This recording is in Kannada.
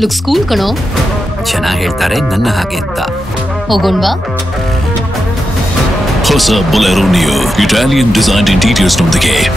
ಲುಕ್ ಸ್ಕೂಲ್ ಕಣೋ. ಜನ ಹೇಳ್ತಾರೆ ನನ್ನ ಹಾಗೆ ಅಂತ. ಹೋಗೋಣ್ವಾ ಹೊಸ Bolero Neo Italian design interiors ನೊಂದಿಗೆ.